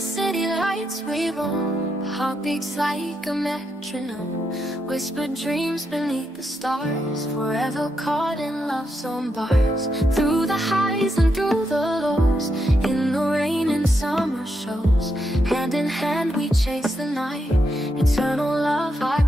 city lights we roam. Heartbeats like a metronome. Whispered dreams beneath the stars. Forever caught in love's own bars. Through the highs and through the lows. In the rain and summer shows. Hand in hand we chase the night. Eternal love, our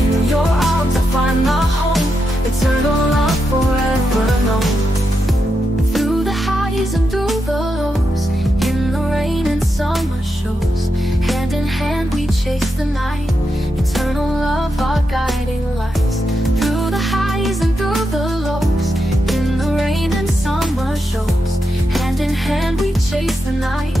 chase the night. Eternal love our guiding lights. Through the highs and through the lows. In the rain and summer shows Hand in hand we chase the night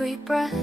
every breath.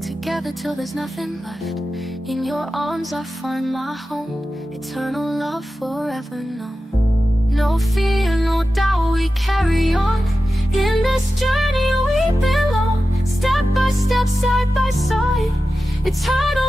Together till there's nothing left. In your arms I find my home. Eternal love forever known. No fear, no doubt we carry on. In this journey we belong. Step by step, side by side. Eternal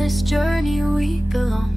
this journey we belong.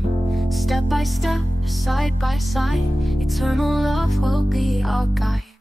Step by step, side by side Eternal love will be our guide